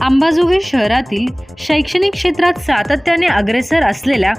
अंबाजोगाई शहरातील शैक्षणिक क्षेत्रात सातत्याने अग्रेसर असलेल्या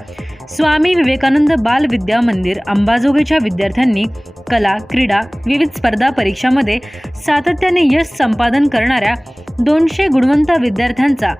स्वामी विवेकानंद बाल विद्या मंदिर अंबाजोगाईच्या विद्यार्थ्यांनी कला क्रीडा विविध स्पर्धा परीक्षामध्ये सातत्याने यश संपादन करणाऱ्या दोनशे गुणवंत विद्यार्थ्यांचा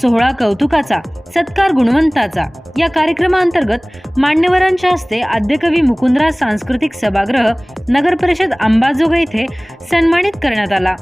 सोहळा कौतुकाचा सत्कार गुणवंताचा. या कार्यक्रमाअंतर्गत मान्यवरांच्या हस्ते आद्यकवी मुकुंदराज सांस्कृतिक सभागृह नगर परिषद अंबाजोगाई येथे सन्मानित करण्यात आला.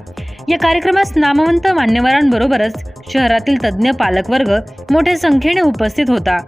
या कार्यक्रमास नामवंत मान्यवरांबरोबरच शहरातील तज्ज्ञ पालकवर्ग मोठ्या संख्येने उपस्थित होता.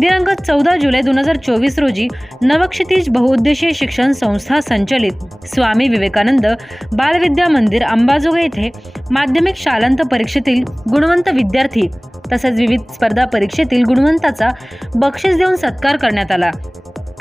दिनांक चौदा जुलै दोन हजार चोवीस रोजी नवक्षितिज बहुउद्देशीय शिक्षण संस्था संचलित स्वामी विवेकानंद बालविद्या मंदिर अंबाजोगाई येथे माध्यमिक शालांत परीक्षेतील गुणवंत विद्यार्थी तसेच विविध स्पर्धा परीक्षेतील गुणवंताचा बक्षीस देऊन सत्कार करण्यात आला.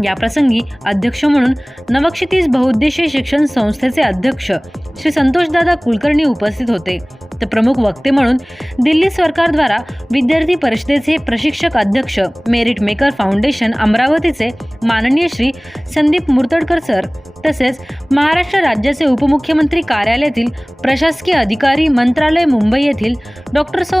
याप्रसंगी अध्यक्ष म्हणून नवक्षितिज बहुउद्देशीय शिक्षण संस्थेचे अध्यक्ष श्री संतोषदादा कुलकर्णी उपस्थित होते. तर प्रमुख वक्ते म्हणून दिल्ली सरकारद्वारा विद्यार्थी परिषदेचे प्रशिक्षक अध्यक्ष मेरिट मेकर फाउंडेशन अमरावतीचे माननीय श्री संदीप मुर्तडकर सर तसेच महाराष्ट्र राज्याचे उपमुख्यमंत्री कार्यालयातील प्रशासकीय अधिकारी मंत्रालय मुंबई येथील डॉक्टर सौ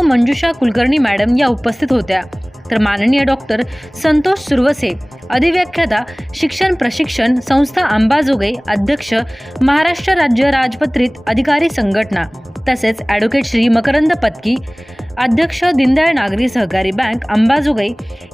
मंजुषा कुलकर्णी मॅडम या उपस्थित होत्या. तर माननीय डॉक्टर संतोष सुरवसे अधिव्याख्याता शिक्षण प्रशिक्षण संस्था अंबाजोगाई अध्यक्ष महाराष्ट्र राज्य राजपत्रित अधिकारी संघटना तसेच ॲडव्होकेट श्री मकरंद पत्की अध्यक्ष दीनदयाळ नागरी सहकारी बँक अंबाजोगाई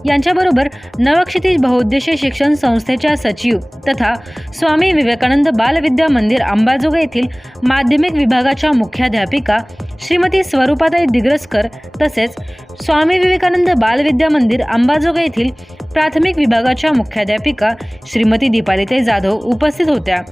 यांच्याबरोबर नवक्षितिज बहुउद्देशीय शिक्षण संस्थेच्या सचिव तथा स्वामी विवेकानंद बालविद्या मंदिर अंबाजोगाई येथील माध्यमिक विभागाच्या मुख्याध्यापिका श्रीमती स्वरूपाताई दिग्रसकर तसेच स्वामी विवेकानंद बालविद्या मंदिर अंबाजोगाई येथील प्राथमिक विभागाच्या मुख्याध्यापिका श्रीमती दीपालिताई जाधव उपस्थित होत्या.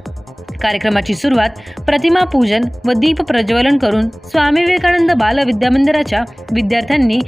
कार्यक्रमाची सुरुवात प्रतिमा पूजन व दीप प्रज्वलन करून स्वामी विवेकानंद बाल विद्यामंदिराच्या विद्यार्थ्यांनी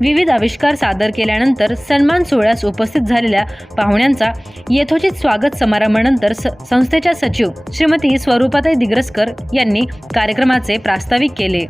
विविध आविष्कार सादर केल्यानंतर सन्मान सोहळ्यास उपस्थित झालेल्या पाहुण्यांचा यथोचित स्वागत समारंभानंतर स संस्थेच्या सचिव श्रीमती स्वरूपाताई दिग्रसकर यांनी कार्यक्रमाचे प्रास्ताविक केले.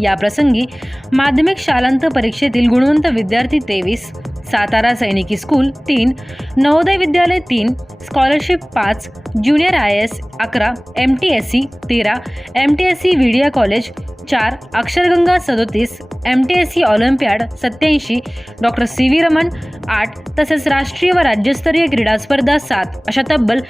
याप्रसंगी माध्यमिक शालांत परीक्षेतील गुणवंत विद्यार्थी तेवीस सातारा सैनिकी स्कूल तीन नवोदय विद्यालय तीन स्कॉलरशिप पाच ज्युनियर आय एस अकरा एम टी एस सी तेरा एम टी एस सी व्हिडिया कॉलेज चार अक्षरगंगा सदोतीस M T S C olympiad सत्याऐंशी डॉक्टर सी व्ही रमन आठ तसेच राष्ट्रीय व राज्यस्तरीय क्रीडा स्पर्धा सात. अशा तब्बल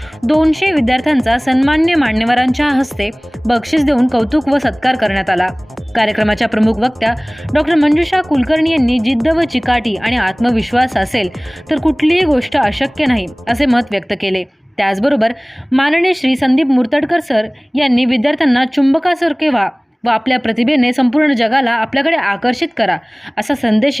दोनशे विद्यार्थ्यांचा सन्मान्य मान्यवरांच्या हस्ते बक्षीस देऊन कौतुक व सत्कार करण्यात आला. कार्यक्रमाच्या प्रमुख वक्त्या डॉक्टर मंजुषा कुलकर्णी यांनी जिद्द व चिकाटी आणि आत्मविश्वास असेल तर कुठलीही गोष्ट अशक्य नाही असे मत व्यक्त केले. त्याचबरोबर माननीय श्री संदीप मुर्तडकर सर यांनी विद्यार्थ्यांना चुंबकासारखे व्हा. व आपल्या प्रतिभेने संपूर्ण जगाला आपल्याकडे आकर्षित करा असा संदेश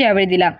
यावेळी दिला.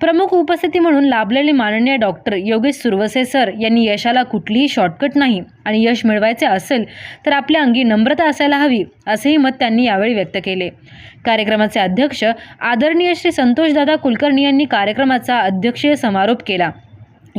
प्रमुख उपस्थिती म्हणून लाभलेले माननीय डॉक्टर योगेश सुरवसे सर यांनी यशाला कुठलीही शॉर्टकट नाही आणि यश मिळवायचे असेल तर आपल्या अंगी नम्रता असायला हवी असेही मत त्यांनी यावेळी व्यक्त केले. कार्यक्रमाचे अध्यक्ष आदरणीय श्री संतोषदादा कुलकर्णी यांनी कार्यक्रमाचा अध्यक्षीय समारोप केला.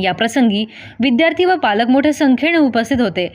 याप्रसंगी विद्यार्थी व पालक मोठ्या संख्येने उपस्थित होते.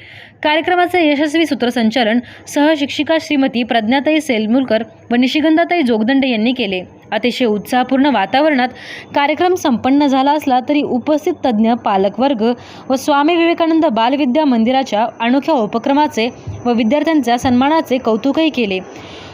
कार्यक्रमाचे यशस्वी सूत्रसंचालन सहशिक्षिका श्रीमती प्रज्ञाताई सेलमुलकर व निशिगंधाताई जोगदंडे यांनी केले. अतिशय उत्साहपूर्ण वातावरणात कार्यक्रम संपन्न झाला असला तरी उपस्थित तज्ज्ञ पालकवर्ग व स्वामी विवेकानंद बालविद्या मंदिराच्या अनोख्या उपक्रमाचे व विद्यार्थ्यांच्या सन्मानाचे कौतुकही केले.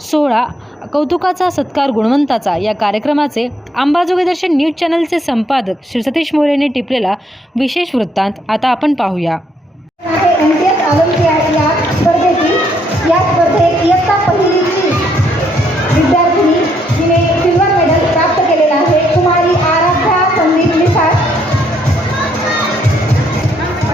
सोळा कौतुकाचा सत्कार गुणवंताचा या कार्यक्रमाचे अंबाजोगाई दर्शन न्यूज चॅनलचे संपादक श्री सतीश मोरे यांनी टिपलेला विशेष वृत्तांत आता आपण पाहूया.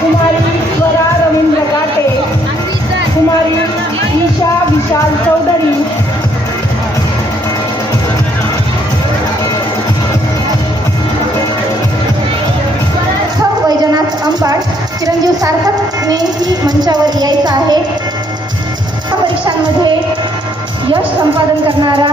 कुमारी स्वरा रवींद्र काटे कुमारी निशा विशाल चौधरी. वैजनाथ अंबाड चिरंजीव सार्थकनेही मंचावर यायचं आहे. या परीक्षांमध्ये यश संपादन करणारा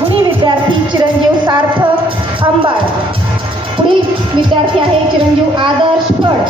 गुणी विद्यार्थी चिरंजीव सार्थक. अंबाड. पुढील विद्यार्थी आहे चिरंजीव आदर्श फड.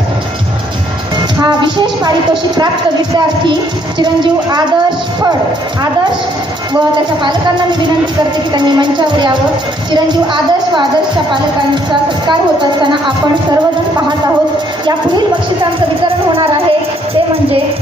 हा विशेष पारितोषिक प्राप्त विद्यार्थी चिरंजीव आदर्श फड. आदर्श व त्याच्या पालकांना मी विनंती करते की त्यांनी मंचावर यावं. चिरंजीव आदर्श व आदर्शच्या पालकांचा सत्कार होत असताना आपण सर्वजण पाहत आहोत. या पुढील बक्षिसांचं वितरण होणार आहे. ते म्हणजे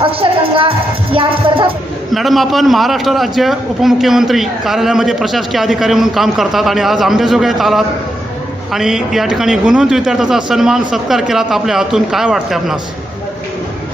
अक्षरगंगा या स्पर्धा मॅडम आपण महाराष्ट्र राज्य उपमुख्यमंत्री कार्यालयामध्ये प्रशासकीय अधिकारी म्हणून काम करतात आणि आज आंबेजोगाईत आलात आणि या ठिकाणी गुणवंत विद्यार्थ्याचा सन्मान सत्कार केलात आपल्या हातून. काय वाटते आपणास?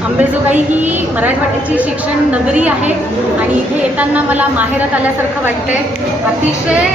अंबेजोगाई ही मराठवाड्याची शिक्षण नगरी आहे आणि इथे येताना मला माहेरात आल्यासारखं वाटतंय. अतिशय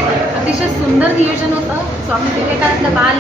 अतिशय सुंदर नियोजन होतं. स्वामी विवेकानंद बाल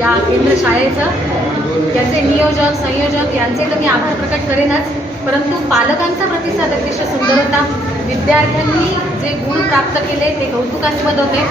या केंद्र शाळेचं. याचे नियोजक संयोजक यांचे तर मी आभार प्रकट करेनच. परंतु पालकांचा प्रतिसाद अतिशय सुंदर होता. विद्यार्थ्यांनी जे गुण प्राप्त केले ते कौतुकास्पद होते.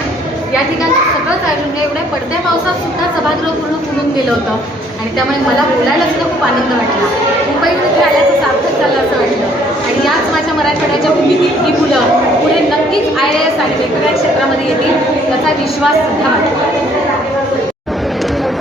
या ठिकाणचं सगळंच आयोजन एवढ्या पडत्या पावसात सुद्धा सभागृह पूर्ण फुलून गेलं होतं. आणि त्यामुळे मला बोलायला सुद्धा खूप आनंद वाटला. मुंबईत इथे आल्याचं सार्थक झालं असं वाटलं. आणि याच माझ्या मराठवाड्याच्या भूमितीत ही मुलं पुढे नक्कीच आय ए एस आणि वेगवेगळ्या क्षेत्रामध्ये येतील याचा विश्वास सुद्धा वाटतो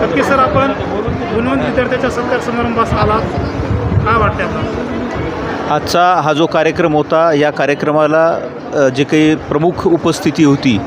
नक्की सर आपण गुणवंत विद्यार्थ्याच्या सत्कार समारंभास आला काय वाटते आपल्याला? आजचा हा जो कार्यक्रम होता या कार्यक्रमाला जे काही प्रमुख उपस्थिती होती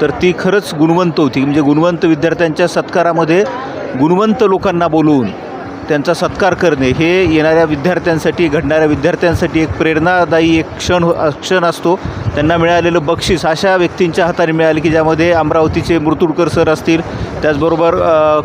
तर ती खरंच गुणवंत होती. म्हणजे गुणवंत विद्यार्थ्यांच्या सत्कारामध्ये गुणवंत लोकांना बोलवून त्यांचा सत्कार करणे हे येणाऱ्या विद्यार्थ्यांसाठी घडणाऱ्या विद्यार्थ्यांसाठी एक प्रेरणादायी एक क्षण हो- क्षण असतो. त्यांना मिळालेलं बक्षीस अशा व्यक्तींच्या हाताने मिळाले की ज्यामध्ये अमरावतीचे मृतुडकर सर असतील त्याचबरोबर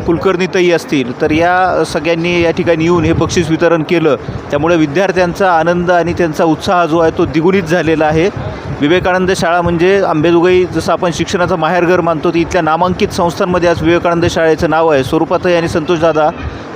कुलकर्णीतही असतील. तर या सगळ्यांनी या ठिकाणी येऊन हे बक्षीस वितरण केलं. त्यामुळे विद्यार्थ्यांचा आनंद आणि त्यांचा उत्साह जो आहे तो द्विगुणित झालेला आहे. विवेकानंद शाळा म्हणजे आंबेजोगाई जसं आपण शिक्षणाचं माहेरघर मानतो ती इथल्या नामांकित संस्थांमध्ये आज विवेकानंद शाळेचं नाव आहे. स्वरूपाताई आणि संतोषदादा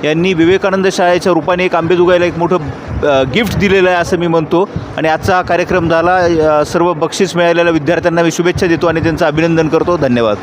यांनी विवेकानंद शाळेच्या रूपाने एक आंबेजोगाईला एक मोठं गिफ्ट दिलेलं आहे असं मी म्हणतो. आणि आजचा हा कार्यक्रम झाला. सर्व बक्षीस मिळालेल्या विद्यार्थ्यांना मी शुभेच्छा देतो आणि त्यांचं अभिनंदन करतो. धन्यवाद.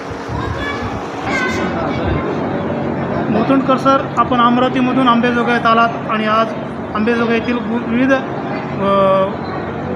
मुतुंडकर सर आपण अमरावतीमधून आंबेजोगाईत आलात आणि आज आंबेजोगाईतील विविध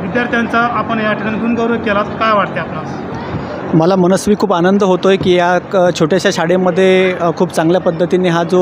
विद्यार्थ्यांचा आपण या ठिकाणी गुणगौरव केलात काय वाटते आपणास? मला मनस्वी खूप आनंद होतो आहे की या क छोट्याशा शाळेमध्ये खूप चांगल्या पद्धतीने हा जो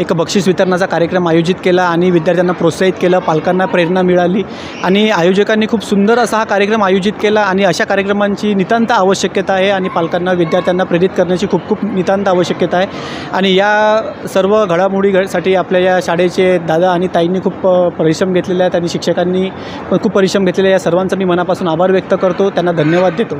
एक बक्षीस वितरणाचा कार्यक्रम आयोजित केला आणि विद्यार्थ्यांना प्रोत्साहित केलं पालकांना प्रेरणा मिळाली आणि आयोजकांनी खूप सुंदर असा हा कार्यक्रम आयोजित केला आणि अशा कार्यक्रमांची नितांत आवश्यकता आहे आणि पालकांना विद्यार्थ्यांना प्रेरित करण्याची खूप खूप नितांत आवश्यकता आहे. आणि या सर्व घडामोडीसाठी आपल्या या शाळेचे दादा आणि ताईंनी खूप परिश्रम घेतलेले आहेत आणि शिक्षकांनी खूप परिश्रम घेतलेले आहे. या सर्वांचा मी मनापासून आभार व्यक्त करतो. त्यांना धन्यवाद देतो.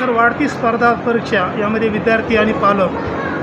सर वाढती स्पर्धा परीक्षा यामध्ये विद्यार्थी आणि पालक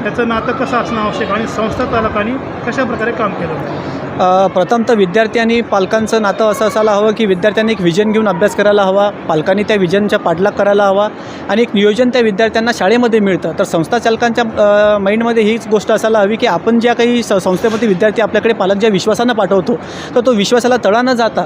त्याचं नातं कसं असणं आवश्यक आणि संस्था चालकांनी कशा प्रकारे काम केलं? प्रथम तर विद्यार्थी आणि पालकांचं नातं असं असायला हवं की विद्यार्थ्यांनी एक विजन घेऊन अभ्यास करायला हवा पालकांनी त्या विजनच्या पाठलाग करायला हवा आणि एक नियोजन त्या विद्यार्थ्यांना शाळेमध्ये मिळतं. तर संस्था चालकांच्या माइंडमध्ये हीच गोष्ट असायला हवी की आपण ज्या काही स संस्थेमध्ये विद्यार्थी आपल्याकडे पालक ज्या विश्वासानं पाठवतो तर तो विश्वासाला तळा न जाता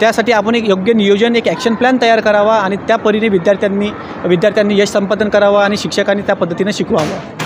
त्यासाठी आपण एक योग्य नियोजन एक ॲक्शन प्लॅन तयार करावा आणि त्या परीने विद्यार्थ्यांनी विद्यार्थ्यांनी यश संपादन करावं आणि शिक्षकांनी त्या पद्धतीनं शिकवावं.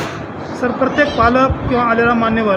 सर प्रत्येक पालक किंवा आलेला मान्यवर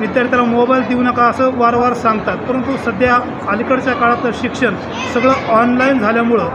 विद्यार्थ्याला मोबाईल देऊ नका असं वारंवार सांगतात. परंतु सध्या अलीकडच्या काळात शिक्षण सगळं ऑनलाईन झाल्यामुळं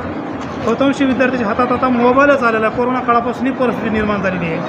बहुतांशी विद्यार्थ्याच्या हातात आता मोबाईलच आलेला आहे. कोरोना काळापासून ही परिस्थिती निर्माण झालेली आहे.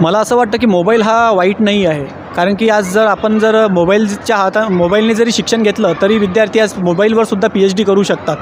मला असं वाटतं की मोबाईल हा वाईट नाही आहे. कारण की आज जर आपण जर मोबाईलच्या हाता मोबाईलने जरी शिक्षण घेतलं तरी विद्यार्थी आज मोबाईलवर सुद्धा पी एच डी करू शकतात.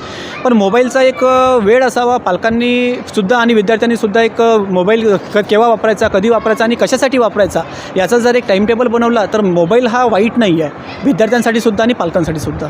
पण मोबाईलचा एक वेळ असावा पालकांनी सुद्धा आणि विद्यार्थ्यांनी सुद्धा एक मोबाईल केव्हा वापरायचा कधी वापरायचा आणि कशासाठी वापरायचा याचा जर एक टाईम टेबल बनवला तर मोबाईल हा वाईट नाही आहे. विद्यार्थ्यांसाठी सुद्धा आणि पालकांसाठी सुद्धा.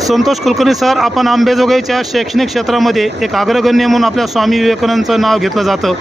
संतोष कुलकर्णी सर आपण आंबेजोगाईच्या शैक्षणिक क्षेत्रामध्ये एक अग्रगण्य म्हणून आपल्या स्वामी विवेकानंदचं नाव घेतलं जातं.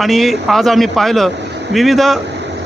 आणि आज आम्ही पाहिलं विविध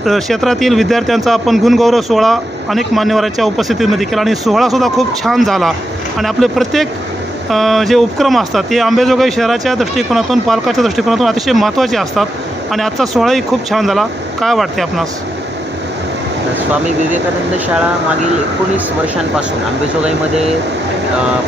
क्षेत्रातील विद्यार्थ्यांचा आपण गुणगौरव सोहळा अनेक मान्यवरांच्या उपस्थितीमध्ये केला आणि सोहळासुद्धा खूप छान झाला. आणि आपले प्रत्येक जे उपक्रम असतात ते आंबेजोगाई शहराच्या दृष्टिकोनातून पालकाच्या दृष्टिकोनातून अतिशय महत्त्वाचे असतात आणि आजचा सोहळाही खूप छान झाला. काय वाटते आपणास? स्वामी विवेकानंद शाळा मागील एकोणीस वर्षांपासून आंबेजोगाईमध्ये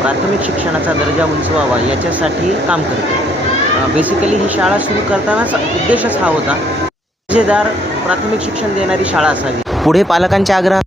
प्राथमिक शिक्षणाचा दर्जा उंचवावा याच्यासाठी काम करते. बेसिकली ही शाळा सुरू करतानाच उद्देशच हा होता दर्जेदार प्राथमिक शिक्षण देणारी शाळा असावी. पुढे पालकांच्या आग्रह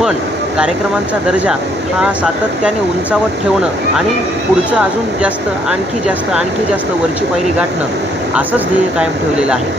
पण कार्यक्रमांचा दर्जा हा सातत्याने उंचावत ठेवणं आणि पुढचं अजून जास्त आणखी जास्त आणखी जास्त वरची पायरी गाठणं असंच ध्येय कायम ठेवलेलं आहे.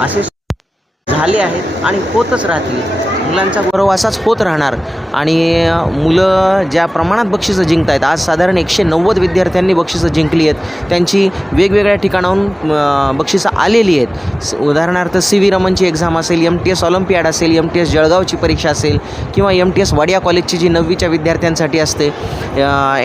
असे झाले आहेत आणि होतच राहतील. मुलांचा गौरव असाच होत राहणार. आणि मुलं ज्या प्रमाणात बक्षिसं जिंकत आहेत आज साधारण एकशे नव्वद विद्यार्थ्यांनी बक्षिसं जिंकली आहेत. त्यांची वेगवेगळ्या ठिकाणाहून बक्षिसं आलेली आहेत. उदाहरणार्थ सी व्ही रमनची एक्झाम असेल एम टी एस ऑलिम्पियाड असेल एम टी एस जळगावची परीक्षा असेल किंवा एम टी एस वाडिया कॉलेजची जी नववीच्या विद्यार्थ्यांसाठी असते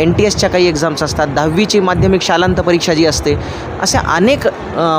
एन टी एसच्या काही एक्झाम्स असतात दहावीची माध्यमिक शालांत परीक्षा जी असते अशा अनेक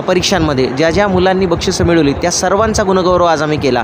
परीक्षांमध्ये ज्या ज्या मुलांनी बक्षिसं मिळवली त्या सर्वांचा गुणगौरव आज आम्ही केला.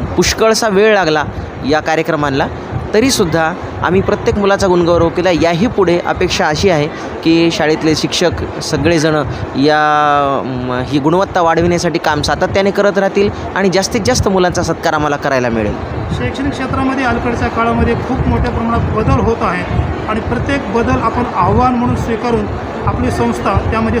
पुष्कळ पुष्कळसा वेळ लागला या कार्यक्रमांना तरीसुद्धा आम्ही प्रत्येक मुलाचा गुणगौरव केला. याही पुढे अपेक्षा अशी आहे की शाळेतले शिक्षक सगळेजणं या ही गुणवत्ता वाढविण्यासाठी काम सातत्याने करत राहतील आणि जास्तीत जास्त मुलांचा सत्कार आम्हाला करायला मिळेल. शैक्षणिक क्षेत्रामध्ये अलीकडच्या काळामध्ये खूप मोठ्या प्रमाणात बदल होत आहे आणि प्रत्येक बदल आपण आव्हान म्हणून स्वीकारून आपली संस्था त्यामध्ये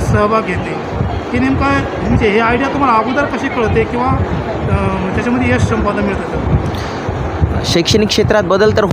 सहभाग घेते. हे नेमकं म्हणजे हे आयडिया तुम्हाला अगोदर कशी कळते किंवा त्याच्यामध्ये यश संपादन मिळतं का? शैक्षणिक क्षेत्रात बदल तर हो-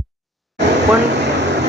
पण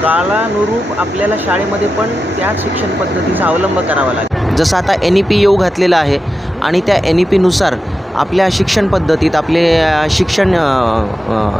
काळानुरूप आपल्याला शाळेमध्ये पण त्याच शिक्षण पद्धतीचा अवलंब करावा लागेल जसं आता एन ई पी येऊ घातलेलं आहे आणि त्या एन ई पीनुसार आपल्या शिक्षण पद्धतीत आपले शिक्षण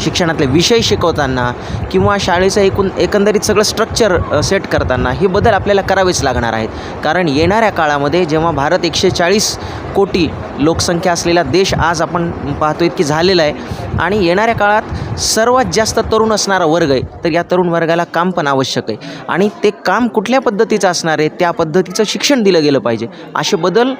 शिक्षणातले विषय शिकवताना किंवा शाळेचं एकूण एकंदरीत सगळं स्ट्रक्चर सेट करताना हे बदल आपल्याला करावेच लागणार आहेत. कारण येणाऱ्या काळामध्ये जेव्हा भारत एकशे चाळीस कोटी लोकसंख्या असलेला देश आज आपण पाहतोय की झालेला आहे आणि येणाऱ्या काळात सर्वात जास्त तरुण असणारा वर्ग आहे. तर या तरुण वर्गाला काम पण आवश्यक आहे. आणि ते काम कुठल्या पद्धतीचं असणार आहे त्या पद्धतीचं शिक्षण दिलं गेलं पाहिजे. असे बदल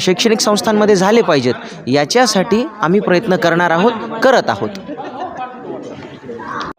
शैक्षणिक संस्थांमध्ये झाले पाहिजेत. याच्यासाठी आम्ही प्रयत्न करणार आहोत करत आहोत.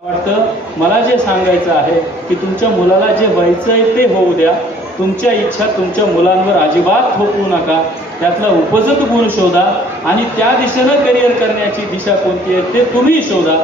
वाटतं मला जे सांगायचं आहे की तुमच्या मुलाला जे व्हायचं आहे ते होऊ द्या. तुमच्या इच्छा तुमच्या मुलांवर अजिबात थोपवू नका. त्यातला उपजत गुण शोधा आणि त्या दिशेनं करिअर करण्याची दिशा कोणती आहे ते तुम्ही शोधा.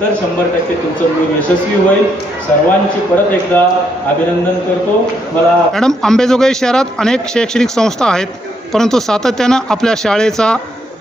तर शंभर टक्के तुमचं मूल यशस्वी होईल. सर्वांची परत एकदा अभिनंदन करतो. मला मॅडम अंबेजोगाई शहरात अनेक शैक्षणिक संस्था आहेत परंतु सातत्यानं आपल्या शाळेचा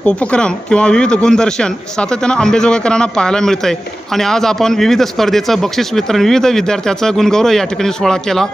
उपक्रम किंवा विविध गुणदर्शन सातत्यानं अंबेजोगाईकरांना पाहायला मिळतं आहे आणि आज आपण विविध स्पर्धेचं बक्षीस वितरण विविध विद्यार्थ्याचं गुणगौरव या ठिकाणी सोहळा केला.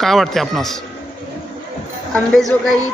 काय वाटते आपणास? आंबेजोगाई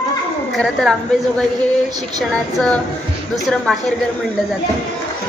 खरं तर आंबेजोगाई हे शिक्षणाचं दुसरं माहेरघर म्हणलं जातं.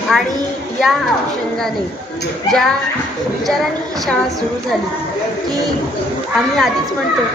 आणि या अनुषंगाने ज्या विचारांनी ही शाळा सुरू झाली की आम्ही आधीच म्हणतो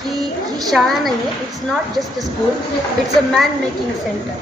की ही शाळा नाही आहे it's not just a school it's a man making centre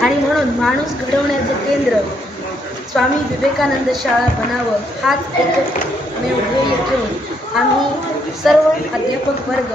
आणि म्हणून माणूस घडवण्याचं केंद्र स्वामी विवेकानंद शाळा बनावं हाच एक ध्येय ठेवून आम्ही सर्व अध्यापक वर्ग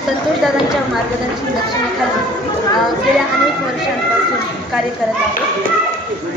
संतोषदादांच्या मार्गदर्शनाखाली अ, गेल्या अनेक वर्षांपासून कार्य करत आहोत.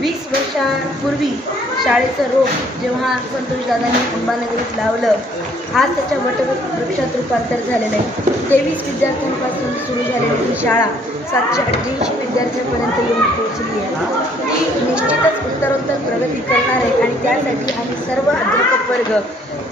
वीस वर्षापूर्वी शाळेचं रोप जेव्हा संतोषदादांनी अंबानगरीत लावलं आज त्याच्या वटवृक्षात रूपांतर झालेलं आहे. तेवीस विद्यार्थ्यांपासून सुरू झालेली ही शाळा सातशे अठ्ठ्याऐंशी विद्यार्थ्यांपर्यंत येऊन पोहोचली आहे. ती निश्चितच उत्तरोत्तर प्रगती करणार आहे आणि त्यासाठी आम्ही सर्व अध्यापक वर्ग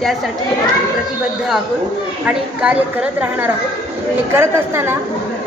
त्यासाठी प्रतिबद्ध आहोत आणि कार्य करत राहणार आहोत. हे करत असताना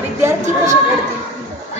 विद्यार्थी कसे घडतील?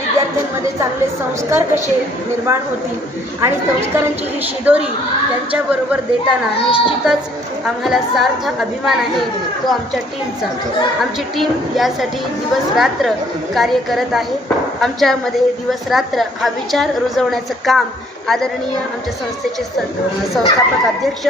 विद्यार्थ्यांमध्ये चांगले संस्कार कसे निर्माण होतील? आणि संस्कारांची ही शिदोरी त्यांच्याबरोबर देताना निश्चितच आम्हाला सार्थ अभिमान आहे. तो आमच्या टीमचा आमची टीम यासाठी दिवस रात्र कार्य करत आहे. आमच्यामध्ये दिवस रात्र हा विचार रुजवण्याचं काम आदरणीय आमच्या संस्थेचे सं संस्थापक अध्यक्ष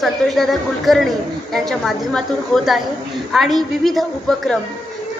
संतोषदादा कुलकर्णी यांच्या माध्यमातून होत आहे. आणि विविध उपक्रम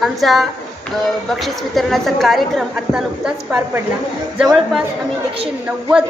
आमचा बक्षीस वितरणाचा कार्यक्रम आत्ता नुकताच पार पडला. जवळपास आम्ही एकशे नव्वद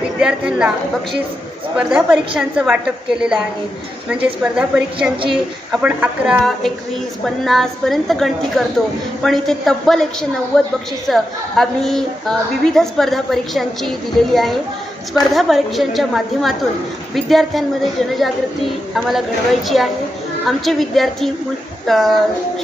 विद्यार्थ्यांना बक्षीस स्पर्धा परीक्षांचं वाटप केलेलं आहे. म्हणजे स्पर्धा परीक्षांची आपण अकरा एकवीस पन्नासपर्यंत गणती करतो. पण इथे तब्बल एकशे नव्वद बक्षिसं आम्ही विविध स्पर्धा परीक्षांची दिलेली आहे. स्पर्धा परीक्षांच्या माध्यमातून विद्यार्थ्यांमध्ये जनजागृती आम्हाला घडवायची आहे. आमचे विद्यार्थी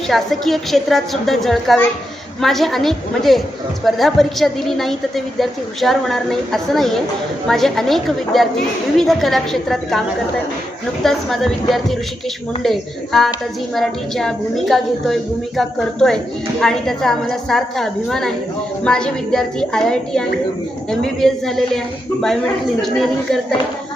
शासकीय क्षेत्रात सुद्धा झळकावेत माझे अनेक म्हणजे स्पर्धा परीक्षा दिली नाही तर ते विद्यार्थी हुशार होणार नाही असं नाही आहे माझे अनेक विद्यार्थी विविध कला क्षेत्रात काम करत आहेत नुकताच माझा विद्यार्थी ऋषिकेश मुंडे हा आता झी मराठीच्या भूमिका घेतोय भूमिका करतोय आणि त्याचा आम्हाला सार्थ अभिमान आहे. माझे विद्यार्थी आय आय टी आहे एम बी बी एस झालेले आहे बायोमेडिकल इंजिनिअरिंग करत आहेत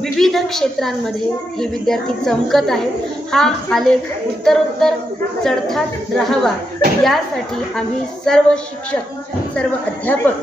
विविध क्षेत्रांमध्ये हे विद्यार्थी चमकत आहेत. हा आलेख उत्तरोत्तर चढताच राहावा. यासाठी आम्ही सर्व शिक्षक सर्व अध्यापक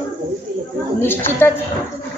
निश्चितच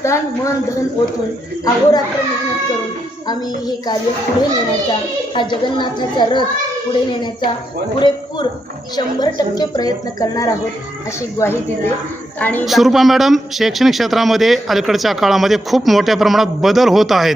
तन मन धन ओतून अहोरात्र मेहनत करून आम्ही हे कार्य पुढे नेण्याचा हा जगन्नाथाचा रथ पुढे नेण्याचा पुरेपूर शंभर टक्के प्रयत्न करणार आहोत अशी ग्वाही दिली आणि स्वरूपा मॅडम शैक्षणिक क्षेत्रामध्ये अलीकडच्या काळामध्ये खूप मोठ्या प्रमाणात बदल होत आहेत.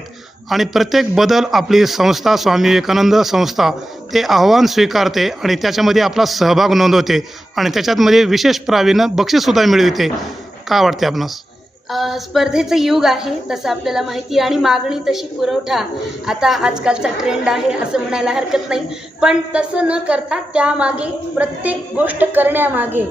आणि प्रत्येक बदल आपली संस्था स्वामी विवेकानंद संस्था ते आव्हान स्वीकारते आणि त्याच्यामध्ये आपला सहभाग नोंदवते आणि त्याच्यातमध्ये विशेष प्रावीण्य बक्षीससुद्धा मिळविते. काय वाटते आपणास? स्पर्धेचं युग आहे तसं आपल्याला माहिती आणि मागणी तशी पुरवठा आता आजकालचा ट्रेंड आहे असं म्हणायला हरकत नाही. पण तसं न करता त्यामागे प्रत्येक गोष्ट करण्यामागे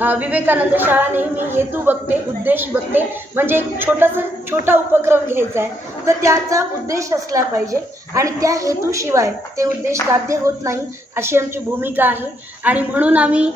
विवेकानंद शाळा नेहमी हेतू बघते उद्देश बघते. म्हणजे एक छोटासा छोटा उपक्रम घ्यायचा आहे. तर त्याचा उद्देश असला पाहिजे आणि त्या हेतूशिवाय ते उद्देश साध्य होत नाही अशी आमची भूमिका आहे. आणि म्हणून आम्ही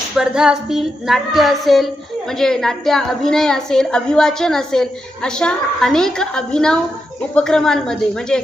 स्पर्धा असतील नाट्य असेल म्हणजे नाट्य अभिनय असेल अभिवाचन असेल अशा अनेक अभिनव उपक्रमांमध्ये म्हणजे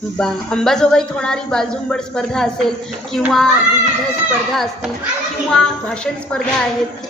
बा अंबाजोगाईत होणारी बालझुंबड स्पर्धा असेल किंवा विविध स्पर्धा असतील किंवा भाषण स्पर्धा आहेत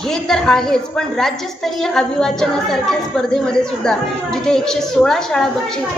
हे तर आहेच पण राज्यस्तरीय अभिवाचनासारख्या स्पर्धेमध्ये सुद्धा जिथे एकशे सोळा शाळा बक्षीस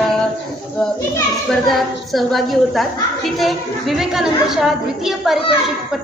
स्पर्धात सहभागी होतात तिथे विवेकानंद शाळा द्वितीय पारितोषिक पट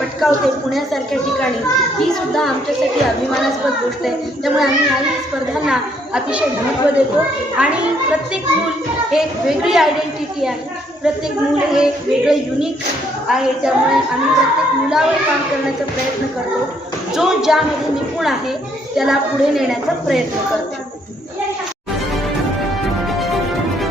पटकावते पुण्यासारख्या ठिकाणी. ही सुद्धा आमच्यासाठी अभिमानास्पद गोष्ट आहे. त्यामुळे आम्ही याही स्पर्धांना अतिशय महत्त्व देतो. आणि प्रत्येक मूल हे एक वेगळी आयडेंटिटी आहे. प्रत्येक मूल हे एक वेगळं युनिक आहे. त्यामुळे आम्ही प्रत्येक मुलावर काम करण्याचा प्रयत्न करतो. जो ज्यामध्ये निपुण आहे त्याला पुढे नेण्याचा प्रयत्न करतो